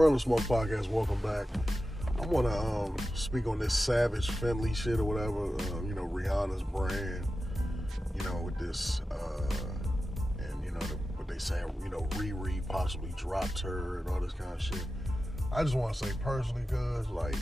Brother Smoke Podcast, welcome back. I want to um, speak on this Savage Fenty shit or whatever. Um, you know, Rihanna's brand. You know, with this, uh, and you know the, what they say. You know, Riri possibly dropped her and all this kind of shit. I just want to say personally, cause like,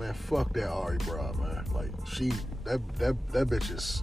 man, fuck that Ari bra, man. Like, she that that that bitch is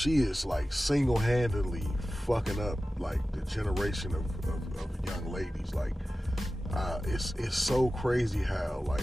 she is like single-handedly fucking up like the generation of, of, of young ladies. Like uh, it's it's so crazy how like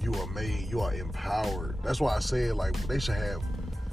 you are made you are empowered. That's why i said like they should have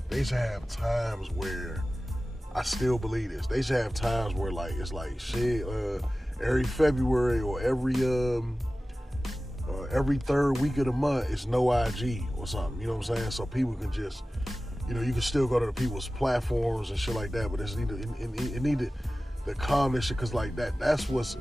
they should have times where i still believe this they should have times where like it's like shit uh, every february or every um uh, every third week of the month it's no ig or something you know what i'm saying so people can just you know, you can still go to the people's platforms and shit like that, but it's needed, it, it, it needed the calmness shit, cause like that, that's what's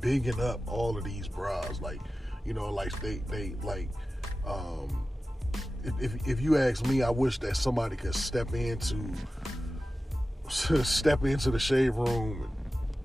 bigging up all of these bras. Like, you know, like they, they like, um, if, if you ask me, I wish that somebody could step into, step into the shade room,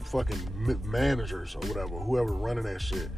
fucking managers or whatever, whoever running that shit,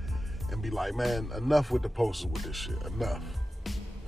and be like, man, enough with the posters with this shit, enough,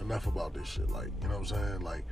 enough about this shit. Like, you know what I'm saying? Like,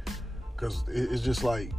because it's just like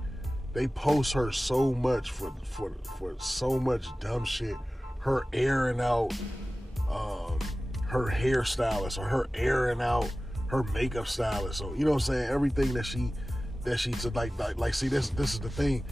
they post her so much for for for so much dumb shit. Her airing out um, her hairstylist or her airing out her makeup stylist. So you know what I'm saying? Everything that she that she said like like, like see this this is the thing.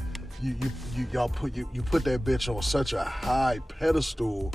You, you you y'all put you, you put that bitch on such a high pedestal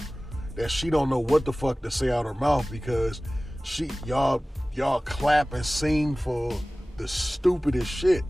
that she don't know what the fuck to say out her mouth because she y'all y'all clap and sing for the stupidest shit.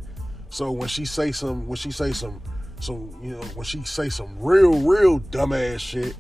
So when she say some, when she say some, some, you know, when she say some real, real dumbass shit,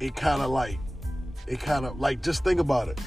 it kind of like, it kind of like, just think about it.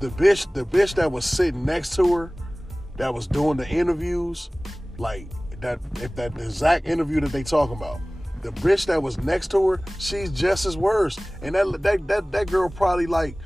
The bitch, the bitch that was sitting next to her, that was doing the interviews, like that, if that exact interview that they talking about, the bitch that was next to her, she's just as worse. And that that that that girl probably like,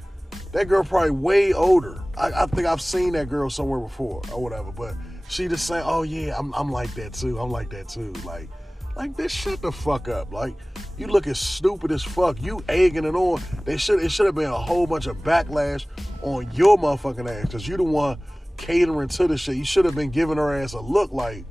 that girl probably way older. I, I think I've seen that girl somewhere before or whatever, but she just say, "Oh yeah, I'm I'm like that too. I'm like that too." Like, like this, shut the fuck up. Like, you look as stupid as fuck. You egging it on. They should it should have been a whole bunch of backlash on your motherfucking ass because you the one catering to the shit. You should have been giving her ass a look like,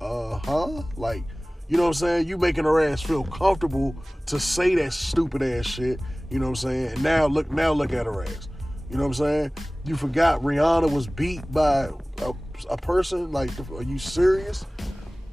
uh huh, like. You know what I'm saying? You making her ass feel comfortable to say that stupid ass shit. You know what I'm saying? And now look, now look at her ass. You know what I'm saying? You forgot Rihanna was beat by a, a person. Like, are you serious?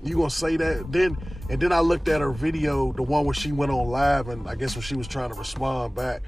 You gonna say that? Then and then I looked at her video, the one where she went on live, and I guess when she was trying to respond back,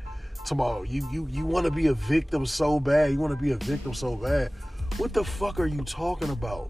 tomorrow, you you you want to be a victim so bad. You want to be a victim so bad. What the fuck are you talking about?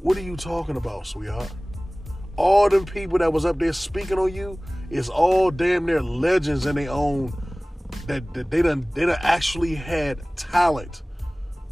What are you talking about, sweetheart? All them people that was up there speaking on you is all damn near legends in their own that, that they done they done actually had talent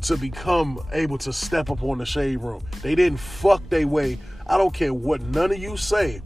to become able to step up on the shade room. They didn't fuck their way. I don't care what none of you say.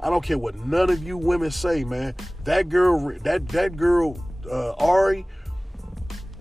I don't care what none of you women say, man. That girl, that that girl, uh, Ari,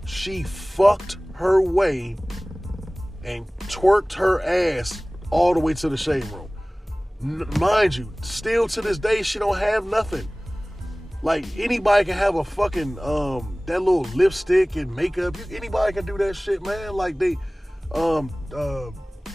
she fucked her way and twerked her ass all the way to the shade room. N- mind you, still to this day, she don't have nothing. Like anybody can have a fucking um that little lipstick and makeup. Anybody can do that shit, man. Like they um uh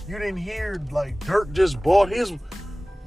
you didn't hear like Dirk just bought his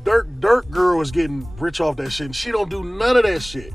Dirk Dirk girl is getting rich off that shit. And she don't do none of that shit.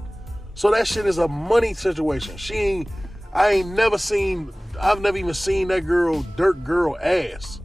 So that shit is a money situation. She ain't I ain't never seen I've never even seen that girl dirt girl ass.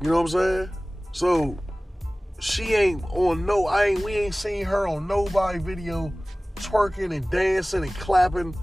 You know what I'm saying? So she ain't on no I ain't we ain't seen her on nobody video twerking and dancing and clapping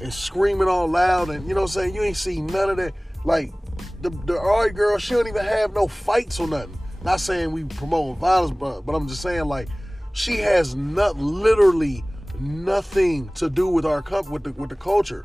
and screaming all loud and you know what I'm saying you ain't seen none of that like the the Ari girl she don't even have no fights or nothing not saying we promoting violence but but I'm just saying like she has not literally nothing to do with our cup with the with the culture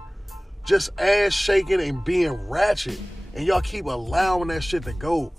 just ass shaking and being ratchet and y'all keep allowing that shit to go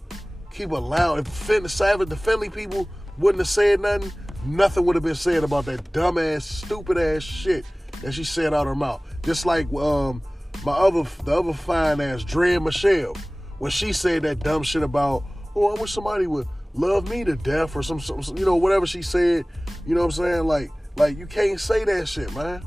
keep allowing. If Finn, Savage, the Fenty people wouldn't have said nothing, nothing would have been said about that dumbass, stupid ass shit that she said out her mouth. Just like um, my other, the other fine ass, Draya Michele when she said that dumb shit about, oh, I wish somebody would love me to death or some, some you know whatever she said. You know what I'm saying? Like like you can't say that shit, man.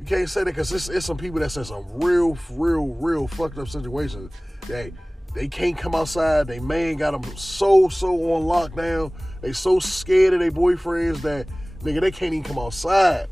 You can't say that because it's, it's some people that's in some real, real, real fucked up situations. They they can't come outside. They man got them so so on lockdown. They so scared of their boyfriends that nigga they can't even come outside.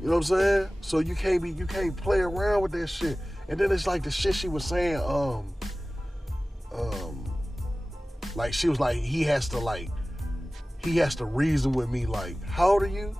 You know what I'm saying? So you can't be you can't play around with that shit. And then it's like the shit she was saying, um, um, like she was like he has to like he has to reason with me like how old are you?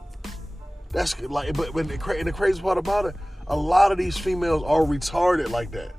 That's good. like, but when the, and the crazy part about it, a lot of these females are retarded like that.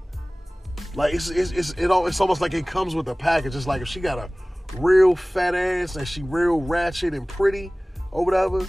Like it's it's it's it all, it's almost like it comes with a package. It's like if she got a real fat ass and she real ratchet and pretty or whatever,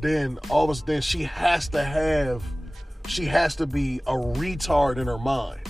then all of a sudden she has to have she has to be a retard in her mind.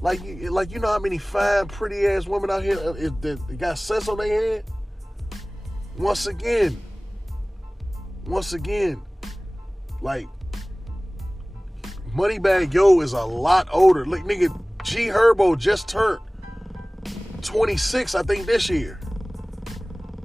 Like like you know how many fine, pretty ass women out here uh, that got sense on their head. Once again, once again, like Moneybagg Yo is a lot older. Like nigga, G Herbo just turned 26, I think, this year.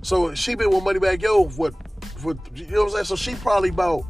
So she been with Moneybagg Yo what for you know what I'm saying? So she probably about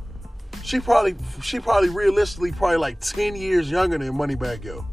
she probably she probably realistically probably like 10 years younger than Moneybagg Yo.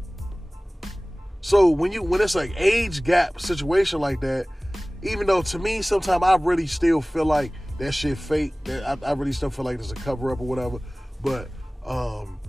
So when you when it's like age gap situation like that, even though to me sometimes I really still feel like that shit fake. That I, I really still feel like there's a cover up or whatever. But um,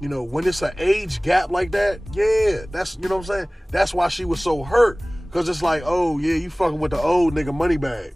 you know, when it's an age gap like that, yeah, that's you know what I'm saying. That's why she was so hurt because it's like, oh yeah, you fucking with the old nigga money bag,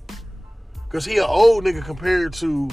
because he an old nigga compared to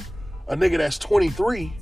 a nigga that's 23.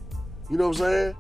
You know what I'm saying?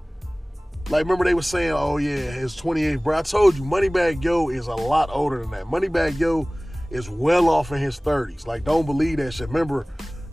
Like remember they were saying, oh yeah, his 28, bro. I told you, Moneybagg Yo is a lot older than that. Moneybagg Yo is well off in his 30s. Like don't believe that shit. Remember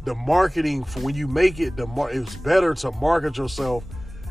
the marketing for when you make it, the mar- it's better to market yourself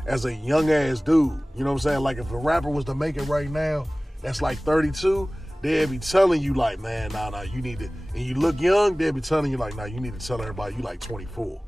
as a young ass dude. You know what I'm saying? Like if a rapper was to make it right now, that's like 32, they'd be telling you like, man, nah, nah, you need to. And you look young, they'd be telling you like, nah, you need to tell everybody you like 24.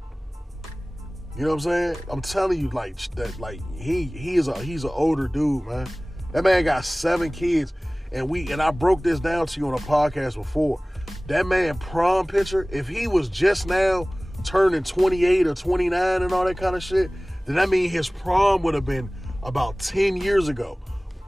You know what I'm saying? I'm telling you like that. Like he he is a he's an older dude, man. That man got seven kids, and we and I broke this down to you on a podcast before that man prom picture, if he was just now turning 28 or 29 and all that kind of shit, then that means his prom would have been about 10 years ago.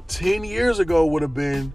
10 years ago would have been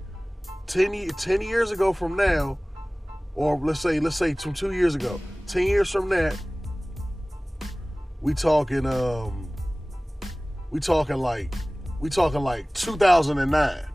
10, 10 years ago from now, or let's say, let's say from two years ago. 10 years from that, we talking um we talking like we talking like 2009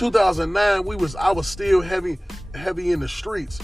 2009 we was i was still heavy heavy in the streets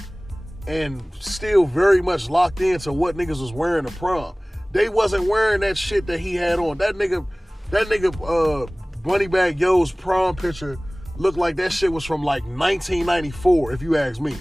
and still very much locked into what niggas was wearing to prom. They wasn't wearing that shit that he had on. That nigga, that nigga, uh, Moneybagg Yo's prom picture looked like that shit was from like 1994, if you ask me.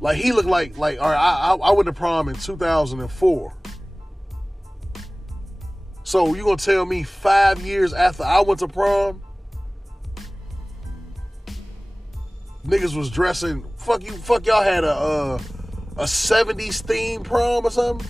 Like he looked like like all right, I, I, I went to prom in 2004. So you gonna tell me five years after I went to prom, niggas was dressing. Fuck you. Fuck y'all had a uh, a '70s theme prom or something.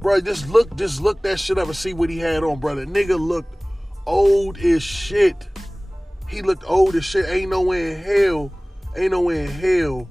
Bro, just look, just look that shit up and see what he had on, brother. Nigga looked old as shit. He looked old as shit. Ain't no way in hell, ain't no way in hell.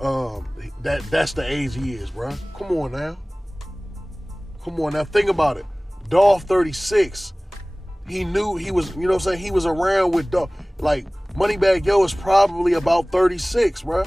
Um, that that's the age he is, bro. Come on now. Come on now. Think about it. Dolph 36. He knew he was, you know what I'm saying? He was around with Dolph. Like, Moneybagg Yo is probably about 36, bro.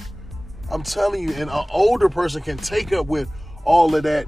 I'm telling you, and an older person can take up with all of that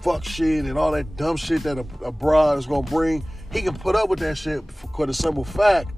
fuck shit and all that dumb shit that a, a broad is gonna bring. He can put up with that shit for the simple fact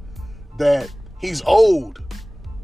that he's old.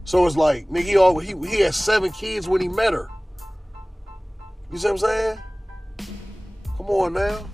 So it's like, nigga, he, all, he, he had seven kids when he met her. You see what I'm saying? Come on now.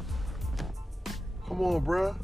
Come on, bruh.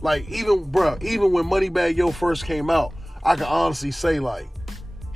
Like, even, bruh, even when Moneybagg Yo first came out, I can honestly say like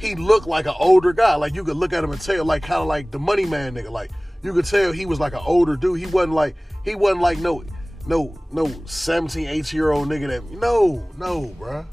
he looked like an older guy. Like you could look at him and tell, like kind of like the money man nigga. Like you could tell he was like an older dude. He wasn't like he wasn't like no no no 17, 18 year old nigga that no, no, bruh.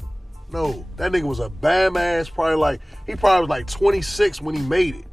No. That nigga was a bam ass, probably like he probably was like 26 when he made it.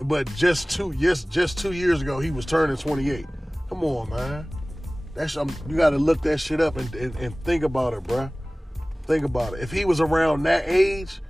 But just two yes, just two years ago he was turning 28. Come on, man. That's um, you gotta look that shit up and, and, and think about it, bruh. Think about it. If he was around that age,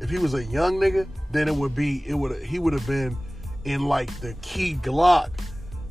if he was a young nigga, then it would be it would he would have been in like the Key Glock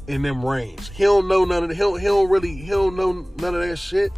in them range. He don't know none of the, he don't, he don't really he don't know none of that shit.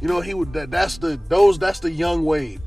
You know, he would that, that's the those that's the young Wade.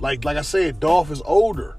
Like like I said, Dolph is older.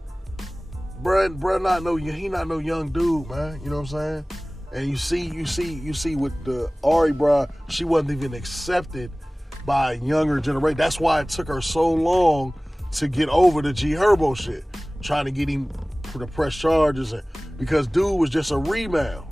Bruh, bruh not no he not no young dude, man. You know what I'm saying? And you see, you see, you see with the Ari Bra, she wasn't even accepted by younger generation. That's why it took her so long to get over the G Herbo shit. Trying to get him to press charges and because dude was just a rebound.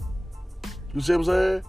You see what I'm saying?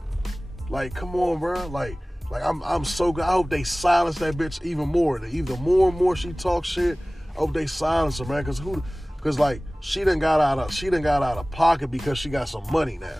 Like, come on, bro. Like, like I'm I'm so good. I hope they silence that bitch even more. The either more and more she talks shit. I hope they silence her, man. Cause who cause like she done got out of she done got out of pocket because she got some money now.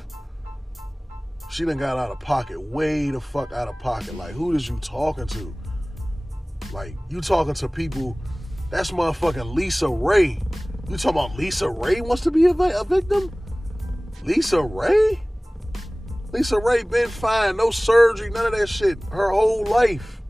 She done got out of pocket, way the fuck out of pocket. Like, who is you talking to? Like, you talking to people, that's motherfucking LisaRaye. You talking about LisaRaye wants to be a, a victim? LisaRaye been fine, no surgery, none of that shit, her whole life.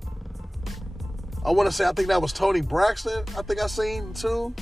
I want to say, I think that was Toni Braxton. I think I seen too.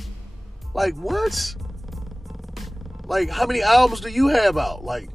Like what? Like how many albums do you have out? Like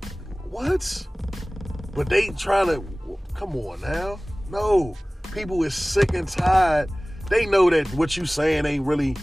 what? But they trying to come on now. No. People is sick and tired. They know that what you saying ain't really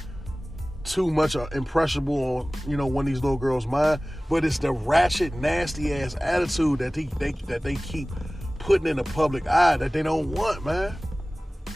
too much uh, impressionable on you know one of these little girls' mind, but it's the ratchet, nasty ass attitude that they, they that they keep putting in the public eye that they don't want, man.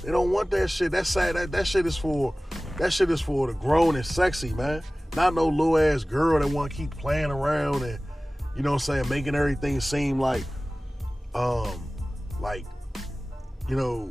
They don't want that shit. That sad. That, that shit is for that shit is for the grown and sexy, man. Not no little ass girl that want to keep playing around and you know what I'm saying, making everything seem like um, like, you know,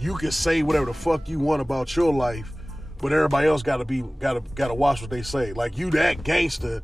you can say whatever the fuck you want about your life, but everybody else gotta be gotta gotta watch what they say. Like you that gangster,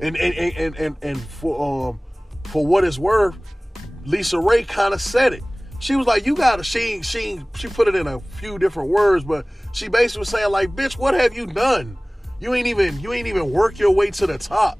and and and and and for um for what it's worth, LisaRaye kind of said it. She was like, "You gotta." She she she put it in a few different words, but she basically was saying like, "Bitch, what have you done? You ain't even you ain't even work your way to the top.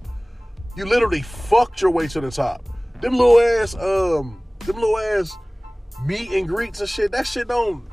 You literally fucked your way to the top." Them little ass, um, them little ass meet and greets and shit. That shit don't,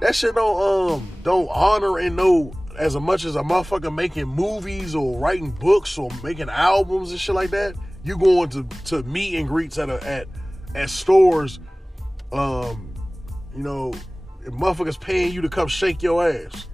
that shit don't, um, don't honor and know as much as a motherfucker making movies or writing books or making albums and shit like that. You going to to meet and greets at a, at at stores, um, you know, motherfuckers paying you to come shake your ass.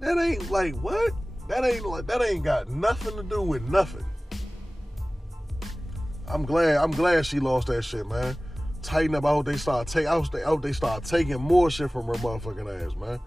That ain't like what? That ain't like that ain't got nothing to do with nothing. I'm glad. I'm glad she lost that shit, man. Tighten up. I hope they start take. I hope they start taking more shit from her motherfucking ass, man.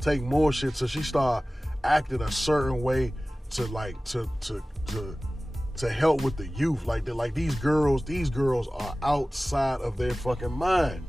Take more shit so she start acting a certain way to like to to to to help with the youth. Like they like these girls. These girls are outside of their fucking mind.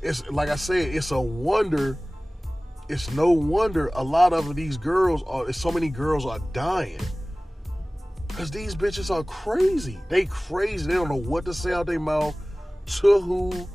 It's like I said. It's a wonder. It's no wonder a lot of these girls are. So many girls are dying Cause these bitches are crazy. They crazy. They don't know what to say out their mouth to who.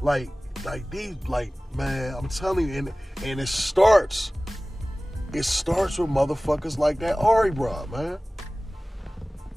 Like, like these, like, man, I'm telling you, and and it starts. It starts with motherfuckers like that Ari bro, man.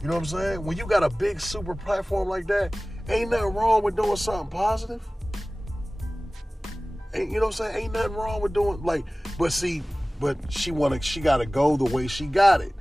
You know what I'm saying? When you got a big super platform like that, ain't nothing wrong with doing something positive. Ain't you know what I'm saying? Ain't nothing wrong with doing like, but see, but she wanna she gotta go the way she got it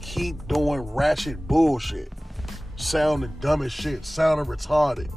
keep doing ratchet bullshit, sounding dumb as shit, sounding retarded.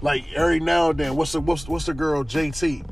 Like every now and then, what's the what's, what's the girl JT?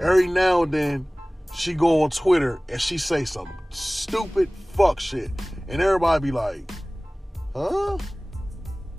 Every now and then, she go on Twitter and she say some stupid fuck shit, and everybody be like, "Huh?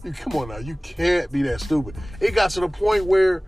You come on now, you can't be that stupid." It got to the point where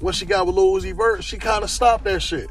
when she got with Lil Vert, she kind of stopped that shit.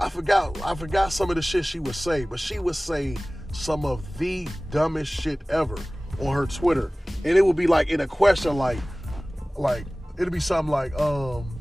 I forgot I forgot some of the shit she would say, but she would say some of the dumbest shit ever on her Twitter. And it would be like in a question like like it'd be something like um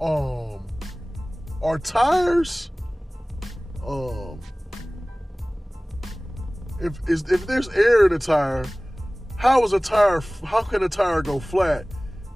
um are tires um if is if there's air in a tire, how is a tire how can a tire go flat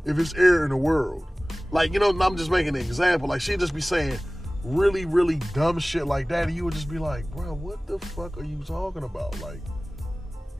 if it's air in the world? Like, you know, I'm just making an example. Like she'd just be saying really, really dumb shit like that, and you would just be like, bro, what the fuck are you talking about? Like,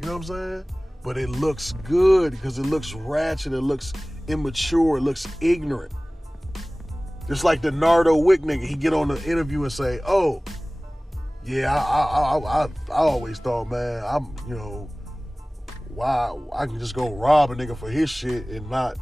you know what I'm saying? But it looks good because it looks ratchet, it looks immature, it looks ignorant. Just like the Nardo Wick nigga, he get on the interview and say, "Oh, yeah, I I I, I, I always thought, man, I'm you know, why I can just go rob a nigga for his shit and not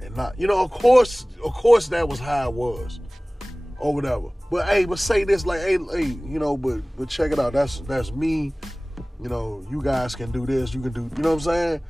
and not, you know, of course, of course that was how it was or whatever. But hey, but say this like, hey, hey, you know, but but check it out. That's that's me. You know, you guys can do this. You can do. You know what I'm saying?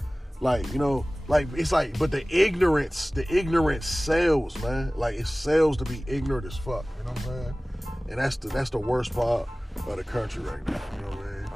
Like, you know, like it's like, but the ignorance, the ignorance sells, man. Like it sells to be ignorant as fuck. You know what I'm saying? And that's the that's the worst part of the country right now. You know what I mean?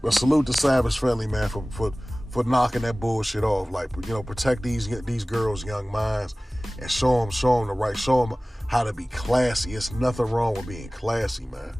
But salute to Savage Fenty, man, for for for knocking that bullshit off. Like, you know, protect these these girls' young minds and show them show them the right, show them how to be classy. It's nothing wrong with being classy, man.